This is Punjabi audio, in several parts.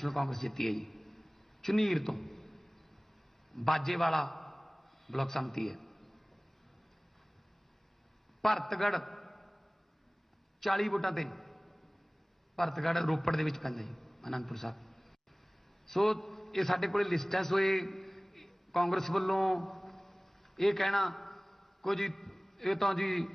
ਨੈਸ਼ਨਲ ਕਾਂਗਰਸ ਜਿੱਤੀ ਹੈ ਜੀ। ਚੁਨੀਰ ਤੋਂ ਬਾਜੇ ਵਾਲਾ ਬਲਾਕ ਸੰਮਤੀ ਹੈ। ਭਰਤਗੜ 40 ਵੋਟਾਂ ਤੇ। ਭਰਤਗੜ ਰੋਪੜ ਦੇ ਵਿੱਚ ਪੈਂਦਾ ਜੀ, ਅਨੰਦਪੁਰ ਸਾਹਿਬ। ਸੋ ਇਹ ਸਾਡੇ ਕੋਲੇ ਲਿਸਟ ਹੈ, ਸੋ ਇਹ ਕਾਂਗਰਸ ਵੱਲੋਂ ਇਹ ਕਹਿਣਾ ਕੋ ਜੀ, ਇਹ ਤਾਂ ਜੀ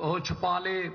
ਉਹ ਛਪਾ ਲੇ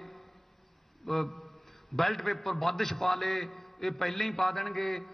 ਬੈਲਟ ਪੇਪਰ ਵੱਧ ਛਪਾ ਲੇ ਇਹ ਪਹਿਲਾਂ ਹੀ ਪਾ ਦੇਣਗੇ।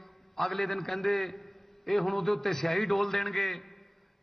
ਅਗਲੇ ਦਿਨ ਕਹਿੰਦੇ, ਇਹ ਹੁਣ ਉਹਦੇ ਉੱਤੇ ਸਿਆਹੀ ਡੋਲ ਦੇਣਗੇ।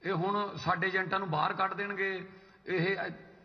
ਇਹ ਹੁਣ ਸਾਡੇ ਏਜੰਟਾਂ ਨੂੰ ਬਾਹਰ ਕੱਢ ਦੇਣਗੇ। ਇਹ,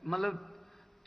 ਮਤਲਬ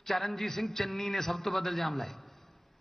ਚਰਨਜੀਤ ਸਿੰਘ ਚੰਨੀ ਨੇ ਸਭ ਤੋਂ ਵੱਧ ਇਲਜ਼ਾਮ ਲਾਏ।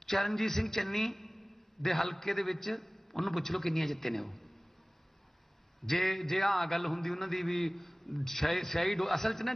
ਚਰਨਜੀਤ ਸਿੰਘ ਚੰਨੀ ਦੇ ਹਲਕੇ ਦੇ ਵਿੱਚ ਉਹਨੂੰ ਪੁੱਛ ਲਓ ਕਿੰਨੀਆਂ ਜਿੱਤੇ ਨੇ ਉਹ। ਜੇ ਜੇ ਆ ਗੱਲ ਹੁੰਦੀ ਉਹਨਾਂ ਦੀ ਵੀ ਸ਼ਾਇ- ਸਿਆਹੀ ਡੋ, ਅਸਲ 'ਚ ਨਾ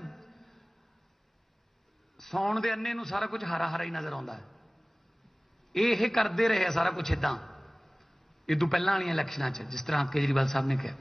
ਸੌਣ ਦੇ ਅੰਨੇ ਨੂੰ ਸਾਰਾ ਕੁਝ ਹਰਾ ਹਰਾ ਹੀ ਨਜ਼ਰ ਆਉਂਦਾ ਹੈ। ਇਹ ਕਰਦੇ ਰਹੇ ਆ ਸਾਰਾ ਕੁਝ ਇਦਾਂ ਇਹ ਤੋਂ ਪਹਿਲਾਂ ਵਾਲੀਆਂ ਇਲੈਕਸ਼ਨਾਂ 'ਚ, ਜਿਸ ਤਰ੍ਹਾਂ ਕੇਜਰੀਵਾਲ ਸਾਹਿਬ ਨੇ ਕਿਹਾ।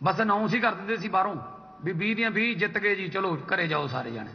ਬਸ ਅਨਾਉਂਸ ਹੀ ਕਰ ਦਿੰਦੇ ਸੀ ਬਾਹਰੋਂ, ਵੀ 20 ਦੀਆਂ 20 ਜਿੱਤ ਗਏ ਜੀ, ਚਲੋ ਘਰੇ ਜਾਓ ਸਾਰੇ ਜਾਣੇ।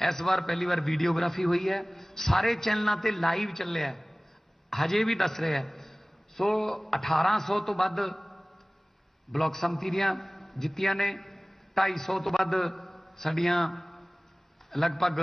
ਇਸ ਵਾਰ ਪਹਿਲੀ ਵਾਰ ਵੀਡੀਓਗ੍ਰਾਫੀ ਹੋਈ ਹੈ, ਸਾਰੇ ਚੈਨਲਾਂ ਤੇ ਲਾਈਵ ਚੱਲਿਆ ਹਜੇ ਵੀ ਦੱਸ ਰਿਹਾ ਹੈ। ਸੋ 1800 ਤੋਂ ਵੱਧ ਬਲਾਕ ਸੰਮਤੀ ਦੀਆਂ ਜਿੱਤੀਆਂ ਨੇ 250 ਤੋਂ ਵੱਧ ਸਾਡੀਆਂ ਲਗਭਗ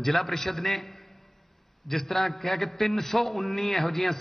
ਜ਼ਿਲ੍ਹਾ ਪ੍ਰੀਸ਼ਦ ਨੇ ਜਿਸ ਤਰ੍ਹਾਂ ਕਿਹਾ ਕਿ 319 ਇਹੋ ਜਿਹੀਆਂ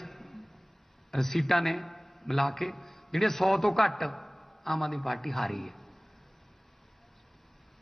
ਸੀਟਾਂ ਨੇ ਮਿਲਾ ਕੇ, ਜਿਹੜੀਆਂ 100 ਤੋਂ ਘੱਟ ਆਮ ਆਦਮੀ ਪਾਰਟੀ ਹਾਰੀ ਹੈ।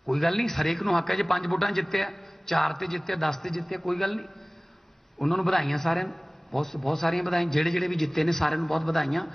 ਕੋਈ ਗੱਲ ਨਹੀਂ, ਹਰੇਕ ਨੂੰ ਹੱਕ ਹੈ ਜੇ ਪੰਜ ਵੋਟਾਂ ਜਿੱਤਿਆ, ਚਾਰ ਤੇ ਜਿੱਤਿਆ 10 ਤੇ ਜਿੱਤਿਆ, ਕੋਈ ਗੱਲ ਨਹੀਂ। ਉਹਨਾਂ ਨੂੰ ਵਧਾਈਆਂ ਸਾਰਿਆਂ ਨੂੰ। ਬਹੁਤ ਬਹੁਤ ਸਾਰੀਆਂ ਵਧਾਈਆਂ, ਜਿਹੜੇ ਜਿਹੜੇ ਵੀ ਜਿੱਤੇ ਨੇ ਸਾਰਿਆਂ ਨੂੰ ਬਹੁਤ ਵਧਾਈਆਂ।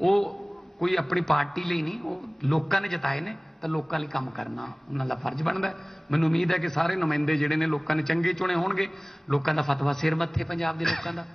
ਉਹ ਕੋਈ ਆਪਣੀ ਪਾਰਟੀ ਲਈ ਨਹੀਂ, ਉਹ ਲੋਕਾਂ ਨੇ ਜਿਤਾਏ ਨੇ, ਤਾਂ ਲੋਕਾਂ ਲਈ ਕੰਮ ਕਰਨਾ ਉਹਨਾਂ ਦਾ ਫਰਜ਼ ਬਣਦਾ ਮੈਨੂੰ ਉਮੀਦ ਹੈ ਕਿ ਸਾਰੇ ਨੁਮਾਇੰਦੇ ਜਿਹੜੇ ਨੇ ਲੋਕਾਂ ਨੇ ਚੰਗੇ ਚੁਣੇ ਹੋਣਗੇ, ਲੋਕਾਂ ਦਾ ਫਤਵਾ ਸਿਰ ਮੱਥੇ ਪੰਜਾਬ ਦੇ ਲੋਕਾਂ ਦਾ।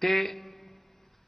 ਤੇ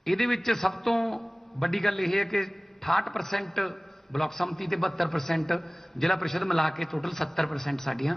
ਇਹਦੇ ਵਿੱਚ ਸਭ ਤੋਂ ਵੱਡੀ ਗੱਲ ਇਹ ਹੈ ਕਿ 68% ਬਲਾਕ ਸੰਮਤੀ ਤੇ 72% ਜ਼ਿਲ੍ਹਾ ਪ੍ਰੀਸ਼ਦ ਮਿਲਾ ਕੇ ਟੋਟਲ 70% ਸਾਡੀਆਂ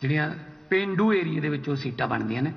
ਜਿਹੜੀਆਂ ਪਿੰਡੂ ਏਰੀਏ ਦੇ ਵਿੱਚ ਉਹ ਸੀਟਾਂ ਬਣਦੀਆਂ ਨੇ।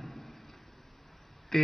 ਤੇ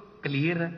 ਕਲੀਅਰ ਹੈ।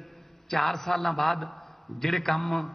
4 ਸਾਲਾਂ ਬਾਅਦ ਜਿਹੜੇ ਕੰਮ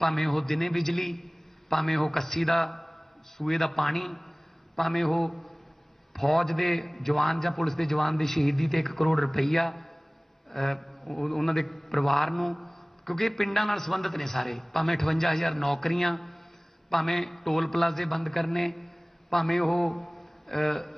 ਭਾਵੇਂ ਉਹ ਦਿਨੇ ਬਿਜਲੀ, ਭਾਵੇਂ ਉਹ ਕੱਸੀ ਦਾ, ਸੂਏ ਦਾ ਪਾਣੀ, ਭਾਵੇਂ ਉਹ ਫੌਜ ਦੇ ਜਵਾਨ ਜਾਂ ਪੁਲਿਸ ਦੇ ਜਵਾਨ ਦੀ ਸ਼ਹੀਦੀ ਤੇ 1 ਕਰੋੜ ਰੁਪਈਆ ਉਹਨਾਂ ਦੇ ਪਰਿਵਾਰ ਨੂੰ, ਕਿਉਂਕਿ ਪਿੰਡਾਂ ਨਾਲ ਸੰਬੰਧਿਤ ਨੇ ਸਾਰੇ। ਭਾਵੇਂ 58000 ਨੌਕਰੀਆਂ, ਭਾਵੇਂ ਟੋਲ ਪਲਾਜ਼ੇ ਬੰਦ ਕਰਨੇ, ਭਾਵੇਂ ਉਹ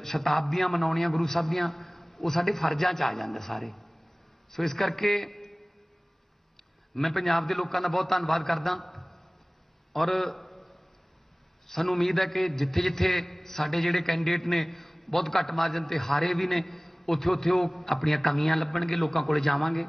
ਸ਼ਤਾਬਦੀਆਂ ਮਨਾਉਣੀਆਂ ਗੁਰੂ ਸਾਹਿਬ ਦੀਆਂ, ਉਹ ਸਾਡੇ ਫਰਜ਼ਾਂ 'ਚ ਆ ਜਾਂਦੇ ਸਾਰੇ। ਸੋ ਇਸ ਕਰਕੇ ਮੈਂ ਪੰਜਾਬ ਦੇ ਲੋਕਾਂ ਦਾ ਬਹੁਤ ਧੰਨਵਾਦ ਕਰਦਾ ਔਰ ਸਾਨੂੰ ਉਮੀਦ ਹੈ ਕਿ ਜਿੱਥੇ ਜਿੱਥੇ ਸਾਡੇ ਜਿਹੜੇ ਕੈਂਡੀਡੇਟ ਨੇ ਬਹੁਤ ਘੱਟ ਮਾਰਜਨ ਤੇ ਹਾਰੇ ਵੀ ਨੇ ਉੱਥੇ ਉੱਥੇ ਉਹ ਆਪਣੀਆਂ ਕਮੀਆਂ ਲੱਭਣਗੇ ਲੋਕਾਂ ਕੋਲੇ ਜਾਵਾਂਗੇ।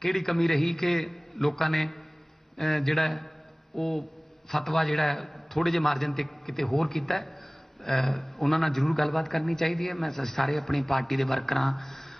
ਕਿਹੜੀ ਕਮੀ ਰਹੀ ਕਿ ਲੋਕਾਂ ਨੇ ਜਿਹੜਾ ਉਹ ਫਤਵਾ ਜਿਹੜਾ ਹੈ, ਥੋੜੇ ਜਿਹੇ ਮਾਰਜਨ ਤੇ ਕਿਤੇ ਹੋਰ ਕੀਤਾ ਉਹਨਾਂ ਨਾਲ ਜ਼ਰੂਰ ਗੱਲਬਾਤ ਕਰਨੀ ਚਾਹੀਦੀ ਹੈ। ਮੈਂ ਸਾਰੇ ਆਪਣੀ ਪਾਰਟੀ ਦੇ ਵਰਕਰਾਂ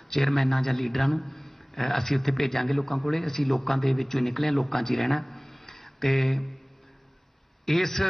ਚੇਅਰਮੈਨਾਂ ਜਾਂ ਲੀਡਰਾਂ ਨੂੰ। ਅਸੀਂ ਉੱਥੇ ਭੇਜਾਂਗੇ ਲੋਕਾਂ ਕੋਲੇ, ਅਸੀਂ ਲੋਕਾਂ ਦੇ ਵਿੱਚੋਂ ਹੀ ਨਿਕਲੇ ਲੋਕਾਂ 'ਚ ਹੀ ਰਹਿਣਾ। ਤੇ ਇਸ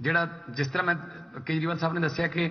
ਜਿਹੜਾ ਜਿਸ ਤਰ੍ਹਾਂ ਮੈਂ ਕੇਜਰੀਵਾਲ ਸਾਹਿਬ ਨੇ ਦੱਸਿਆ ਕਿ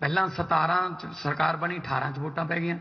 ਪਹਿਲਾਂ 17 ਚ ਸਰਕਾਰ ਬਣੀ 18 ਚ ਵੋਟਾਂ ਪੈ ਗਈਆਂ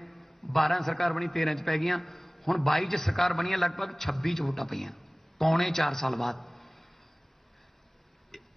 12 ਸਰਕਾਰ ਬਣੀ 13 ਚ ਪੈ ਗਈਆਂ, ਹੁਣ 22 ਚ ਸਰਕਾਰ ਬਣੀ ਹੈ ਲਗਭਗ 26 ਚ ਵੋਟਾਂ ਪਈਆਂ, ਪੌਣੇ 4 ਸਾਲ ਬਾਅਦ।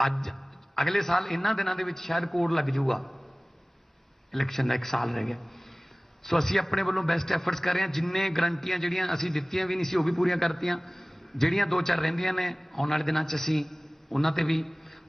ਅੱਜ, ਅਗਲੇ ਸਾਲ ਇਹਨਾਂ ਦਿਨਾਂ ਦੇ ਵਿੱਚ ਸ਼ਾਇਦ ਕੋਡ ਲੱਗ ਜਾਊਗਾ। ਇਲੈਕਸ਼ਨ ਦਾ ਇੱਕ ਸਾਲ ਰਹਿ ਗਿਆ। ਸੋ ਅਸੀਂ ਆਪਣੇ ਵੱਲੋਂ ਬੈਸਟ ਐਫਰਟਸ ਕਰ ਰਹੇ ਹਾਂ। ਜਿੰਨੇ ਗਰੰਟੀਆਂ ਜਿਹੜੀਆਂ ਅਸੀਂ ਦਿੱਤੀਆਂ ਵੀ ਨਹੀਂ ਸੀ ਉਹ ਵੀ ਪੂਰੀਆਂ ਕਰਤੀਆਂ। ਜਿਹੜੀਆਂ ਦੋ ਚਾਰ ਰਹਿੰਦੀਆਂ ਨੇ ਆਉਣ ਵਾਲੇ ਦਿਨਾਂ 'ਚ ਅਸੀਂ ਉਹਨਾਂ ਤੇ ਵੀ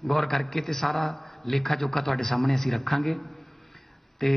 ਗੌਰ ਕਰਕੇ ਤੇ ਸਾਰਾ ਲੇਖਾ ਜੋਖਾ ਤੁਹਾਡੇ ਸਾਹਮਣੇ ਅਸੀਂ ਰੱਖਾਂਗੇ। ਤੇ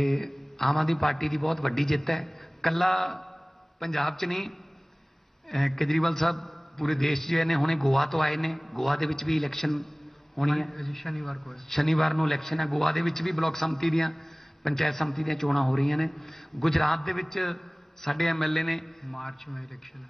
ਆਮ ਆਦਮੀ ਪਾਰਟੀ ਦੀ ਬਹੁਤ ਵੱਡੀ ਜਿੱਤ ਹੈ। ਕੱਲਾ ਪੰਜਾਬ 'ਚ ਨਹੀਂ ਕੇਜਰੀਵਾਲ ਸਾਹਿਬ ਪੂਰੇ ਦੇਸ਼ 'ਚ ਨੇ ਹੁਣੇ ਗੋਆ ਤੋਂ ਆਏ ਨੇ। ਗੋਆ ਦੇ ਵਿੱਚ ਵੀ ਇਲੈਕਸ਼ਨ ਹੋਣੀ ਹੈ। ਸ਼ਨੀਵਾਰ ਹੈ ਸ਼ਨੀਵਾਰ ਨੂੰ ਇਲੈਕਸ਼ਨ ਹੈ। ਗੋਆ ਦੇ ਵਿੱਚ ਵੀ ਬਲਾਕ ਸੰਮਤੀ ਦੀਆਂ ਪੰਚਾਇਤ ਸਮਿਤੀ ਦੀਆਂ ਚੋਣਾਂ ਹੋ ਰਹੀਆਂ ਨੇ। ਗੁਜਰਾਤ ਦੇ ਵਿੱਚ ਸਾਡੇ ਐਮਐਲਏ ਨੇ ਮਾਰਚ ਵਿੱਚ ਇਲੈਕਸ਼ਨ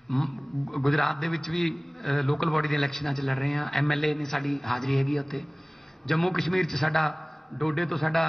ਗੁਜਰਾਤ ਦੇ ਵਿੱਚ ਵੀ ਲੋਕਲ ਬਾਡੀ ਦੀਆਂ ਇਲੈਕਸ਼ਨਾਂ 'ਚ ਲੜ ਰਹੇ ਆ ਐਮਐਲਏ ਨੇ ਸਾਡੀ ਹਾਜ਼ਰੀ ਹੈਗੀ ਉੱਥੇ। ਜੰਮੂ ਕਸ਼ਮੀਰ 'ਚ ਸਾਡਾ ਡੋਡੇ ਤੋਂ ਸਾਡਾ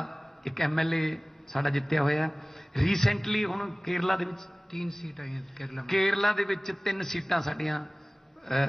ਇੱਕ ਐਮਐਲਏ ਸਾਡਾ ਜਿੱਤਿਆ ਹੋਇਆ। ਰੀਸੈਂਟਲੀ ਹੁਣ ਕੇਰਲਾ ਦੇ ਵਿੱਚ ਤਿੰਨ ਸੀਟਾਂ ਆਈਆਂ ਕੇਰਲਾ ਕੇਰਲਾ ਦੇ ਵਿੱਚ ਤਿੰਨ ਸੀਟਾਂ ਸਾਡੀਆਂ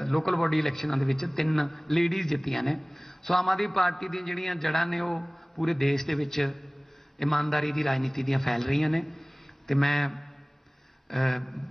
ਲੋਕਲ ਬਾਡੀ ਇਲੈਕਸ਼ਨਾਂ ਦੇ ਵਿੱਚ ਤਿੰਨ ਲੇਡੀਜ਼ ਜਿੱਤੀਆਂ ਨੇ। ਸੋ ਆਮ ਆਦਮੀ ਪਾਰਟੀ ਦੀਆਂ ਜਿਹੜੀਆਂ ਜੜਾਂ ਨੇ ਉਹ ਪੂਰੇ ਦੇਸ਼ ਦੇ ਵਿੱਚ ਇਮਾਨਦਾਰੀ ਦੀ ਰਾਜਨੀਤੀ ਦੀਆਂ ਫੈਲ ਰਹੀਆਂ ਨੇ ਤੇ ਮੈਂ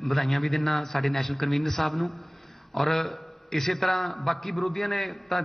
ਵਧਾਈਆਂ ਵੀ ਦਿੰਨਾ ਸਾਡੇ ਨੈਸ਼ਨਲ ਕਨਵੀਨਰ ਸਾਹਿਬ ਨੂੰ। ਔਰ ਇਸੇ ਤਰ੍ਹਾਂ ਬਾਕੀ ਵਿਰੋਧੀਆਂ ਨੇ ਤਾਂ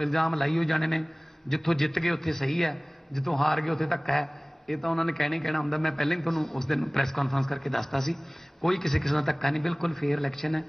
ਇਲਜ਼ਾਮ ਲਾਈ ਹੋ ਜਾਣੇ ਨੇ, ਜਿੱਥੋਂ ਜਿੱਤ ਗਏ ਉੱਥੇ ਸਹੀ ਹੈ, ਜਿੱਥੋਂ ਹਾਰ ਗਏ ਉੱਥੇ ਧੱਕਾ ਹੈ। ਇਹ ਤਾਂ ਉਹਨਾਂ ਨੇ ਕਹਿਣਾ ਹੀ ਕਹਿਣਾ ਹੁੰਦਾ, ਮੈਂ ਪਹਿਲਾਂ ਹੀ ਤੁਹਾਨੂੰ ਉਸ ਦਿਨ ਪ੍ਰੈਸ ਕਾਨਫਰੰਸ ਕਰਕੇ ਦੱਸਤਾ ਸੀ, ਕੋਈ ਕਿਸੇ ਕਿਸਮ ਦਾ ਧੱਕਾ ਨਹੀਂ, ਬਿਲਕੁਲ ਫੇਅਰ ਇਲੈਕਸ਼ਨ ਹੈ।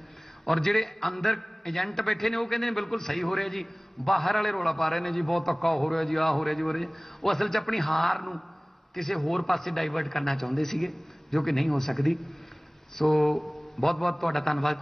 ਔਰ ਜਿਹੜੇ ਅੰਦਰ ਏਜੰਟ ਬੈਠੇ ਨੇ, ਉਹ ਕਹਿੰਦੇ ਨੇ ਬਿਲਕੁਲ ਸਹੀ ਹੋ ਰਿਹਾ ਜੀ, ਬਾਹਰ ਵਾਲੇ ਰੋਲਾ ਪਾ ਰਹੇ ਨੇ ਜੀ, ਬਹੁਤ ਧੱਕਾ ਹੋ ਰਿਹਾ ਜੀ ਆ ਹੋ ਰਿਹਾ ਜੀ ਹੋ ਰਿਹਾ ਜੀ। ਉਹ ਅਸਲ 'ਚ ਆਪਣੀ ਹਾਰ ਨੂੰ ਕਿਸੇ ਹੋਰ ਪਾਸੇ ਡਾਈਵਰਟ ਕਰਨਾ ਚਾਹੁੰਦੇ ਸੀਗੇ, ਜੋ ਕਿ ਨਹੀਂ ਹੋ ਸਕਦੀ। ਸੋ ਬਹੁਤ ਬਹੁਤ ਤੁਹਾਡਾ ਧੰਨਵਾਦ।